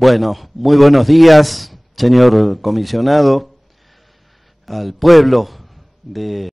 Bueno, muy buenos días, señor comisionado, al pueblo de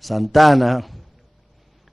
Santana,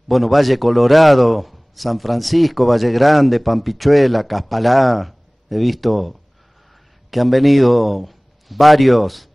bueno, Valle Colorado, San Francisco, Valle Grande, Pampichuela, Caspalá, he visto que han venido varios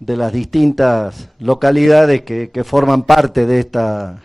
de las distintas localidades que, que forman parte de, esta,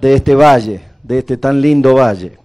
de este valle, de este tan lindo valle.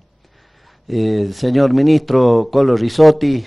Eh, señor ministro Colo Risotti,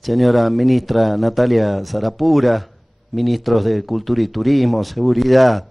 señora ministra Natalia Zarapura, ministros de Cultura y Turismo, Seguridad,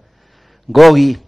Gogi,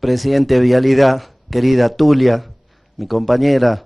presidente de Vialidad, querida Tulia, mi compañera,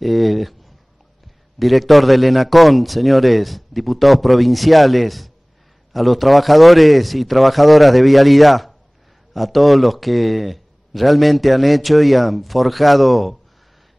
eh, director del ENACON, señores diputados provinciales, a los trabajadores y trabajadoras de Vialidad, a todos los que realmente han hecho y han forjado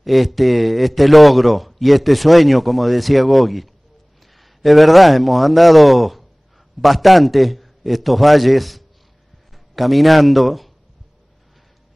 este, este logro y este sueño, como decía Gogi. Es verdad, hemos andado bastante estos valles caminando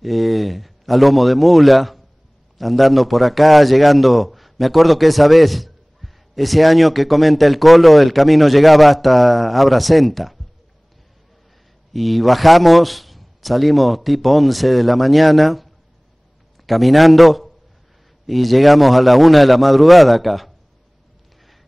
eh, a lomo de mula, andando por acá, llegando. Me acuerdo que esa vez, ese año que comenta el Colo, el camino llegaba hasta Abracenta. Y bajamos salimos tipo 11 de la mañana, caminando, y llegamos a la una de la madrugada acá.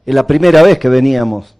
Es la primera vez que veníamos.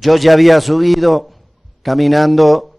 Yo ya había subido caminando,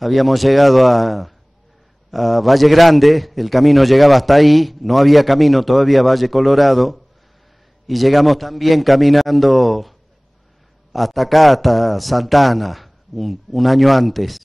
habíamos llegado a, Valle Grande, el camino llegaba hasta ahí, no había camino todavía Valle Colorado, y llegamos también caminando hasta acá, hasta Santana, un año antes.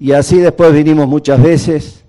Y así después vinimos muchas veces.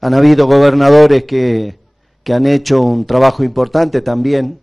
Han habido gobernadores que, han hecho un trabajo importante también.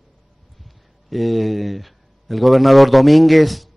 Eh, el gobernador Domínguez,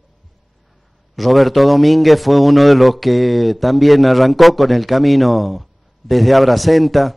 Roberto Domínguez, fue uno de los que también arrancó con el camino desde Abracenta.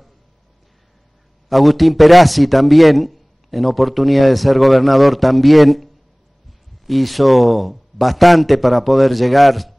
Agustín Perazzi también, en oportunidad de ser gobernador, también hizo bastante para poder llegar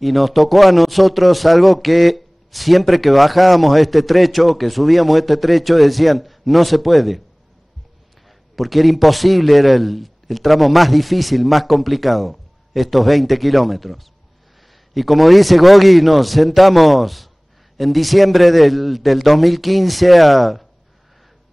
y nos tocó a nosotros algo que siempre que bajábamos este trecho, que subíamos este trecho, decían, no se puede, porque era imposible, era el, tramo más difícil, más complicado, estos 20 kilómetros. Y como dice Gogi, nos sentamos en diciembre del, 2015 a,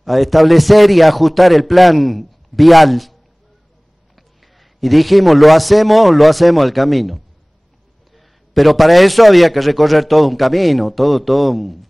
a establecer y a ajustar el plan vial. Y dijimos, lo hacemos, lo hacemos el camino. Pero para eso había que recorrer todo un camino, todo, todo un,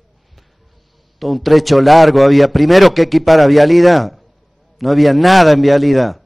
todo un trecho largo. Había primero que equipar a vialidad. No había nada en vialidad.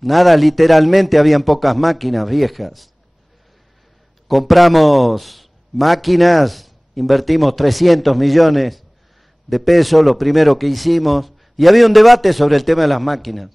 Nada, literalmente, habían pocas máquinas viejas. Compramos máquinas, invertimos 300 millones de pesos, lo primero que hicimos. Y había un debate sobre el tema de las máquinas.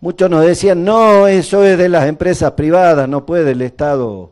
Muchos nos decían, no, eso es de las empresas privadas, no puede el Estado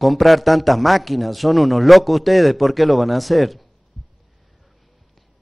comprar tantas máquinas, son unos locos ustedes, ¿por qué lo van a hacer?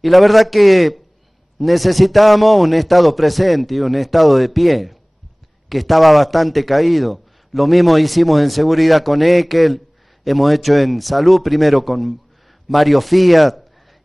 Y la verdad que necesitábamos un estado presente un estado de pie, que estaba bastante caído. Lo mismo hicimos en seguridad con Ekel, hemos hecho en salud, primero con Mario Fiat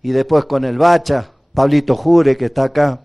y después con el Bacha, Pablito Jure que está acá.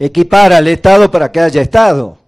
Equipar al Estado para que haya Estado.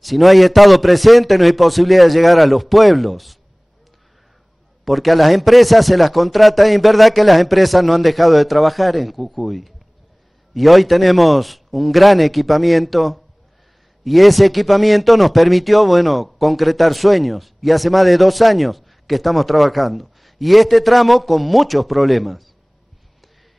Si no hay Estado presente, no hay posibilidad de llegar a los pueblos. Porque a las empresas se las contrata, y es verdad que las empresas no han dejado de trabajar en Jujuy. Y hoy tenemos un gran equipamiento y ese equipamiento nos permitió, bueno, concretar sueños. Y hace más de dos años que estamos trabajando. Y este tramo con muchos problemas.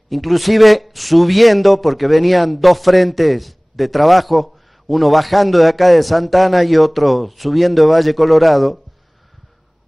Inclusive subiendo, porque venían dos frentes de trabajo uno bajando de acá de Santana y otro subiendo de Valle Colorado,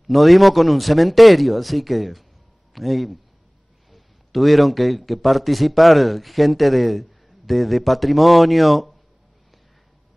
nos dimos con un cementerio, así que tuvieron que, participar gente de, patrimonio,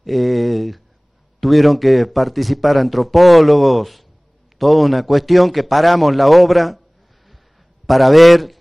eh, tuvieron que participar antropólogos, toda una cuestión que paramos la obra para ver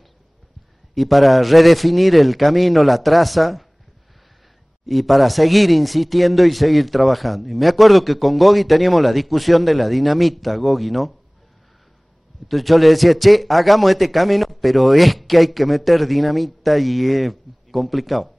y para redefinir el camino, la traza, y para seguir insistiendo y seguir trabajando. Y me acuerdo que con Gogi teníamos la discusión de la dinamita, Gogi, ¿no? Entonces yo le decía, che, hagamos este camino, pero es que hay que meter dinamita y es complicado.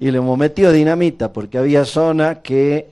Y le hemos metido dinamita porque había zonas que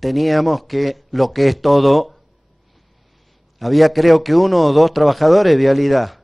teníamos que, lo que es todo, había creo que uno o dos trabajadores de vialidad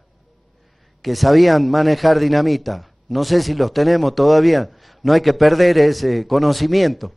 que sabían manejar dinamita. No sé si los tenemos todavía, no hay que perder ese conocimiento.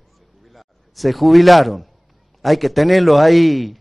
Se jubilaron. Hay que tenerlos ahí,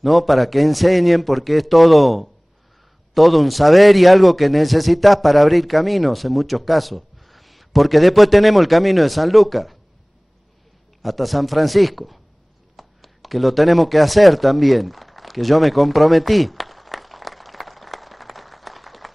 ¿no? Para que enseñen, porque es todo, todo un saber y algo que necesitas para abrir caminos en muchos casos. Porque después tenemos el camino de San Lucas hasta San Francisco, que lo tenemos que hacer también, que yo me comprometí.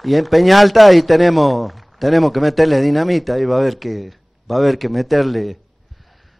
Y en Peñalta ahí tenemos, tenemos que meterle dinamita, ahí va a haber que, va a haber que meterle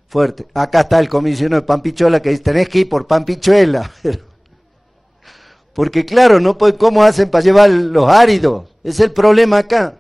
fuerte. Acá está el comisionado de Pampichuela que dice, tenés que ir por Pampichuela. Porque claro, no puede, ¿cómo hacen para llevar los áridos? Es el problema acá.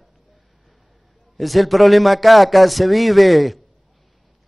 Es el problema acá, acá se vive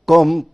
con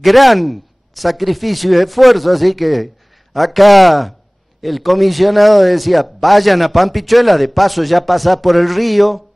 gran sacrificio y esfuerzo, así que acá el comisionado decía, vayan a Pampichuela, de paso ya pasar por el río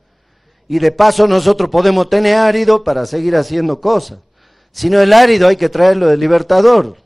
y de paso nosotros podemos tener árido para seguir haciendo cosas. Si no el árido hay que traerlo del Libertador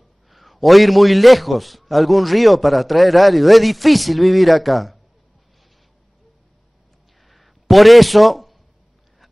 o ir muy lejos a algún río para traer árido. Es difícil vivir acá. Por eso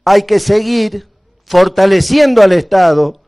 hay que seguir fortaleciendo al Estado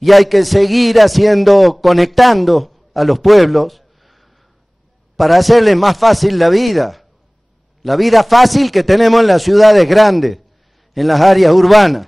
y hay que seguir haciendo, conectando a los pueblos para hacerles más fácil la vida. La vida fácil que tenemos en las ciudades grandes, en las áreas urbanas,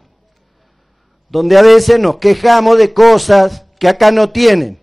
donde a veces nos quejamos de cosas que acá no tienen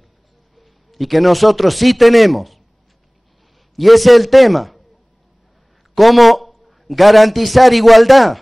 y que nosotros sí tenemos. Y ese es el tema. Cómo garantizar igualdad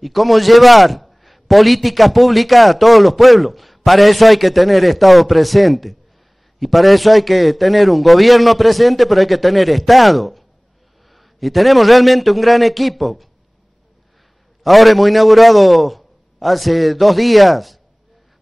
y cómo llevar políticas públicas a todos los pueblos. Para eso hay que tener Estado presente. Y para eso hay que tener un gobierno presente, pero hay que tener Estado. Y tenemos realmente un gran equipo. Ahora hemos inaugurado hace dos días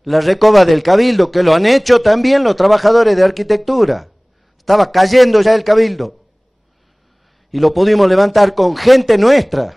la recoba del Cabildo, que lo han hecho también los trabajadores de arquitectura. Estaba cayendo ya el Cabildo. Y lo pudimos levantar con gente nuestra,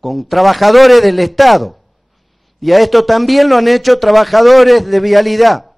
con trabajadores del Estado. Y a esto también lo han hecho trabajadores de vialidad.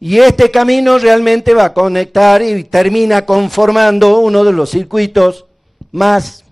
Y este camino realmente va a conectar y termina conformando uno de los circuitos más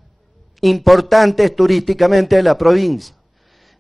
importantes turísticamente de la provincia.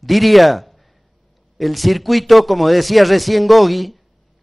Diría, el circuito, como decía recién Gogi,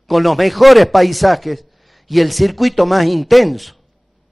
con los mejores paisajes y el circuito más intenso.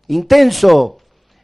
Intenso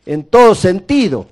en todo sentido,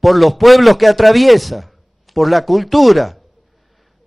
por los pueblos que atraviesa, por la cultura,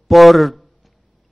por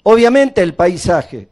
obviamente el paisaje,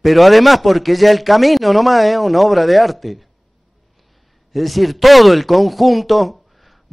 pero además porque ya el camino nomás es una obra de arte. Es decir, todo el conjunto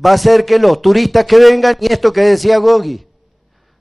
va a hacer que los turistas que vengan, y esto que decía Gogi,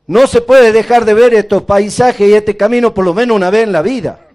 no se puede dejar de ver estos paisajes y este camino por lo menos una vez en la vida.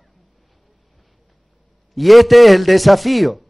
Y este es el desafío.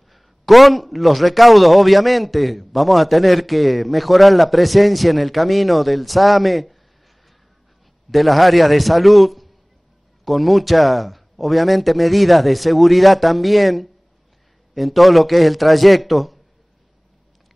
Con los recaudos, obviamente, vamos a tener que mejorar la presencia en el camino del SAME, de las áreas de salud, con muchas, obviamente, medidas de seguridad también en todo lo que es el trayecto.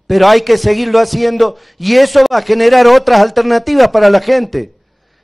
Pero hay que seguirlo haciendo y eso va a generar otras alternativas para la gente.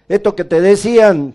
Esto que te decían,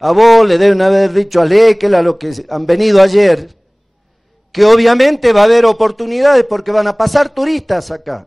a vos le deben haber dicho a Lekel, a los que han venido ayer, que obviamente va a haber oportunidades porque van a pasar turistas acá.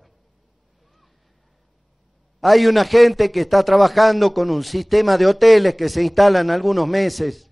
Hay una gente que está trabajando con un sistema de hoteles que se instalan algunos meses,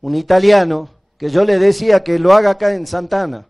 un italiano, que yo le decía que lo haga acá en Santana,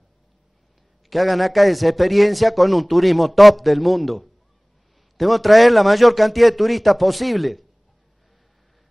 que hagan acá esa experiencia con un turismo top del mundo. Tenemos que traer la mayor cantidad de turistas posible.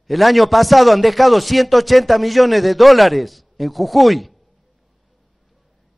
El año pasado han dejado 180 millones de dólares en Jujuy.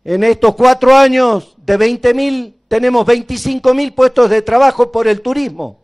En estos cuatro años de 20 mil tenemos 25 mil puestos de trabajo por el turismo.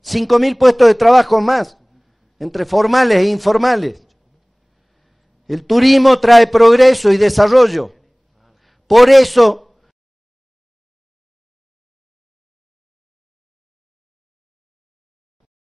5 mil puestos de trabajo más, entre formales e informales. El turismo trae progreso y desarrollo. Por eso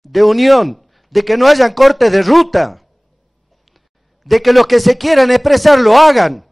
de unión, de que no hayan cortes de ruta, de que los que se quieran expresar lo hagan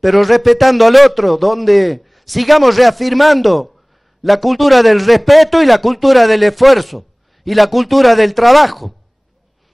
pero respetando al otro, donde sigamos reafirmando la cultura del respeto y la cultura del esfuerzo y la cultura del trabajo.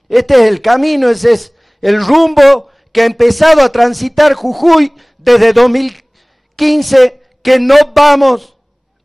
Este es el camino, ese es el rumbo que ha empezado a transitar Jujuy desde 2015, que no vamos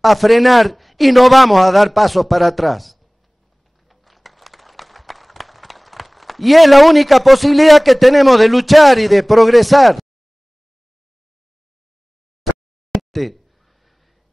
a frenar y no vamos a dar pasos para atrás. Y es la única posibilidad que tenemos de luchar y de progresar.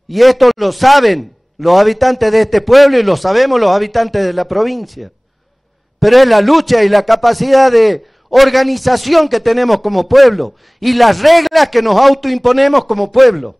Y esto lo saben los habitantes de este pueblo y lo sabemos los habitantes de la provincia. Pero es la lucha y la capacidad de organización que tenemos como pueblo y las reglas que nos autoimponemos como pueblo.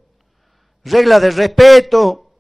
Reglas de respeto,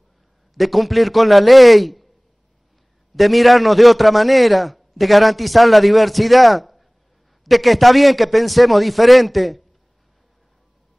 de cumplir con la ley, de mirarnos de otra manera, de garantizar la diversidad, de que está bien que pensemos diferente,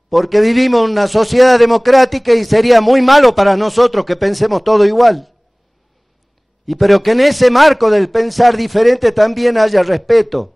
porque vivimos en una sociedad democrática y sería muy malo para nosotros que pensemos todo igual. Y pero que en ese marco del pensar diferente también haya respeto.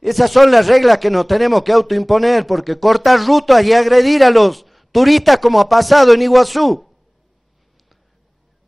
Esas son las reglas que nos tenemos que autoimponer, porque cortar rutas y agredir a los turistas como ha pasado en Iguazú.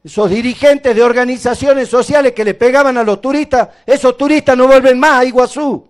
Esos dirigentes de organizaciones sociales que le pegaban a los turistas, esos turistas no vuelven más a Iguazú.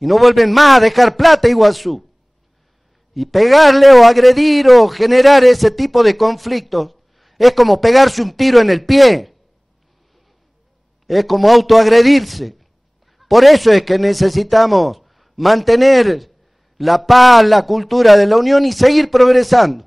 Y no vuelven más a dejar plata a Iguazú. Y pegarle o agredir o generar ese tipo de conflictos es como pegarse un tiro en el pie. Es como autoagredirse. Por eso es que necesitamos mantener la paz, la cultura de la unión y seguir progresando.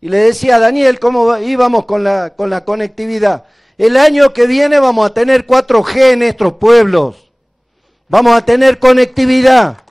Y le decía a Daniel cómo íbamos con la, con la conectividad. El año que viene vamos a tener 4G en nuestros pueblos. Vamos a tener conectividad.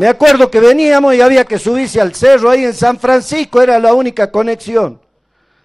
Me acuerdo que veníamos y había que subirse al cerro ahí en San Francisco, era la única conexión.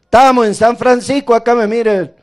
Estábamos en San Francisco, acá me mire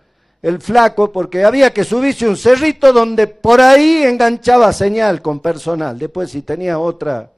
el, flaco, porque había que subirse un cerrito donde por ahí enganchaba señal con personal. Después si tenía otra,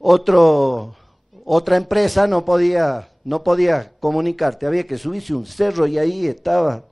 otro, otra empresa no podía, no podía comunicarte. Había que subirse un cerro y ahí estaba.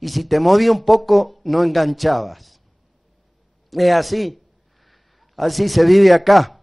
Y si te movía un poco, no enganchabas. Es así. Así se vive acá.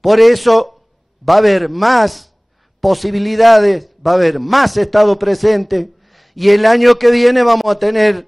Por eso va a haber más posibilidades, va a haber más estado presente y el año que viene vamos a tener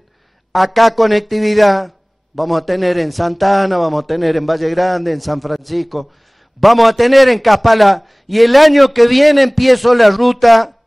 acá conectividad, vamos a tener en Santana, vamos a tener en Valle Grande, en San Francisco, vamos a tener en Caspalá y el año que viene empiezo la ruta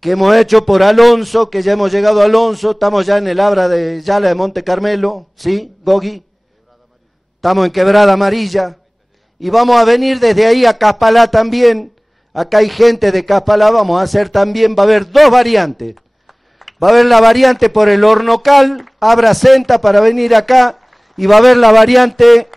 que hemos hecho por Alonso, que ya hemos llegado a Alonso, estamos ya en el Abra de Yala de Monte Carmelo, ¿sí, Gogi? Estamos en Quebrada Amarilla. Y vamos a venir desde ahí a Caspalá también. Acá hay gente de Caspalá, vamos a hacer también, va a haber dos variantes. Va a haber la variante por el Hornocal, Abra Senta para venir acá. Y va a haber la variante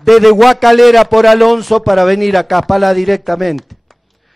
desde Huacalera por Alonso para venir a Caspalá directamente.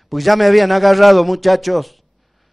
Pues ya me habían agarrado muchachos,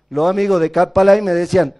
los amigos de Caspalá y me decían,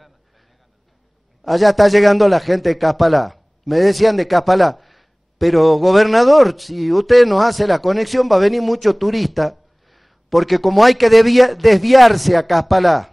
allá está llegando la gente de Caspalá. Me decían de Caspalá, pero gobernador, si usted nos hace la conexión va a venir mucho turista, porque como hay que desviarse a Caspalá,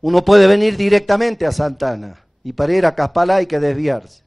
uno puede venir directamente a Santana y para ir a Caspalá hay que desviarse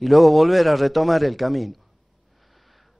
y luego volver a retomar el camino.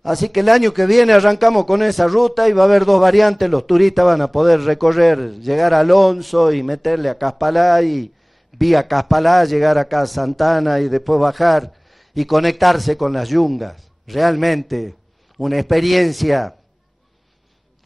Así que el año que viene arrancamos con esa ruta y va a haber dos variantes, los turistas van a poder recorrer, llegar a Alonso y meterle a Caspalá y vía Caspalá llegar acá a Santana y después bajar y conectarse con las yungas. Realmente una experiencia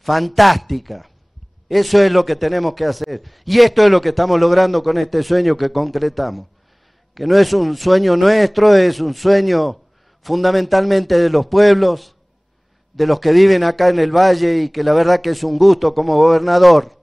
fantástica. Eso es lo que tenemos que hacer. Y esto es lo que estamos logrando con este sueño que concretamos. Que no es un sueño nuestro, es un sueño fundamentalmente de los pueblos, de los que viven acá en el valle y que la verdad que es un gusto como gobernador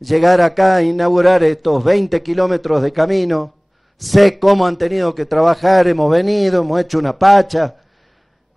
llegar acá a inaugurar estos 20 kilómetros de camino sé cómo han tenido que trabajar, hemos venido, hemos hecho una pacha.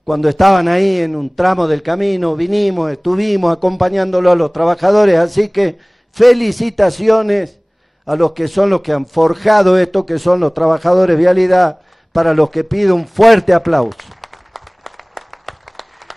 Cuando estaban ahí en un tramo del camino, vinimos, estuvimos acompañándolo a los trabajadores, así que felicitaciones a los que son los que han forjado esto, que son los trabajadores vialidad, para los que pido un fuerte aplauso.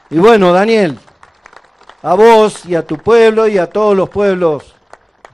Y bueno, Daniel, a vos y a tu pueblo y a todos los pueblos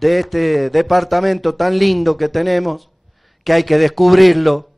de este departamento tan lindo que tenemos, que hay que descubrirlo,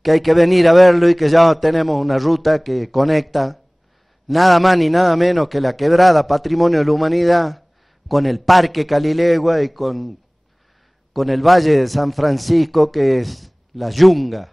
que hay que venir a verlo y que ya tenemos una ruta que conecta nada más ni nada menos que la quebrada Patrimonio de la Humanidad con el Parque Calilegua y con, con el Valle de San Francisco, que es la yunga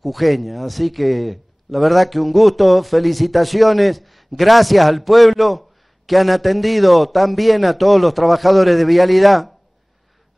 jujeña. Así que la verdad que un gusto, felicitaciones, gracias al pueblo que han atendido tan bien a todos los trabajadores de vialidad,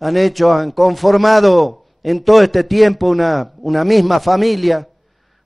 han hecho, han conformado en todo este tiempo una, misma familia,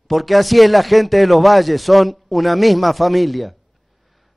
porque así es la gente de los valles, son una misma familia.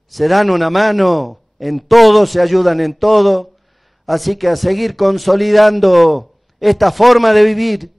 Se dan una mano en todo, se ayudan en todo, así que a seguir consolidando esta forma de vivir,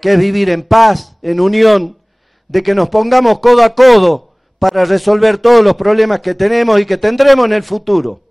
que es vivir en paz, en unión, de que nos pongamos codo a codo para resolver todos los problemas que tenemos y que tendremos en el futuro.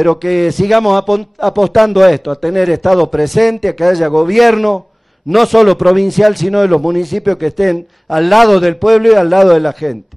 Pero que sigamos apostando a esto, a tener Estado presente, a que haya gobierno, no solo provincial, sino de los municipios que estén al lado del pueblo y al lado de la gente.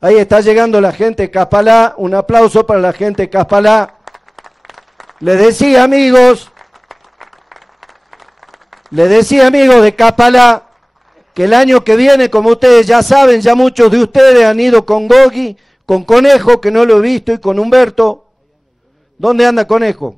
Ahí está llegando la gente de Caspalá, un aplauso para la gente de Caspalá. Le decía amigos, le decía amigos de Caspalá, que el año que viene, como ustedes ya saben, ya muchos de ustedes han ido con Gogi, con Conejo, que no lo he visto, y con Humberto. ¿Dónde anda Conejo?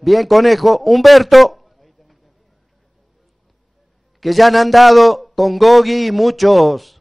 Bien, Conejo. Humberto, que ya han andado con Gogi y muchos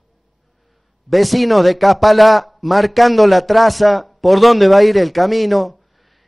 vecinos de Caspalá marcando la traza por dónde va a ir el camino.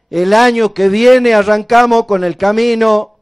El año que viene arrancamos con el camino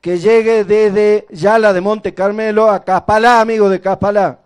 que llegue desde Yala de Monte Carmelo a Caspalá, amigos de Caspalá.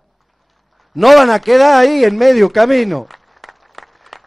No van a quedar ahí en medio camino.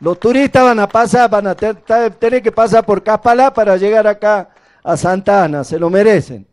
Los turistas van a pasar, van a tener que pasar por Caspalá para llegar acá a Santana, se lo merecen.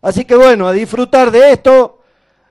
Así que bueno, a disfrutar de esto,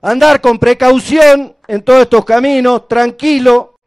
andar con precaución en todos estos caminos, tranquilo,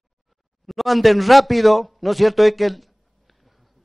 no anden rápido, ¿no es cierto? Es que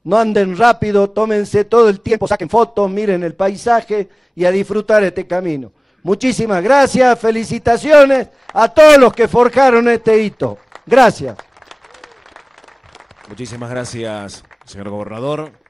no anden rápido, tómense todo el tiempo, saquen fotos, miren el paisaje y a disfrutar este camino. Muchísimas gracias, felicitaciones a todos los que forjaron este hito. Gracias. Muchísimas gracias, señor gobernador.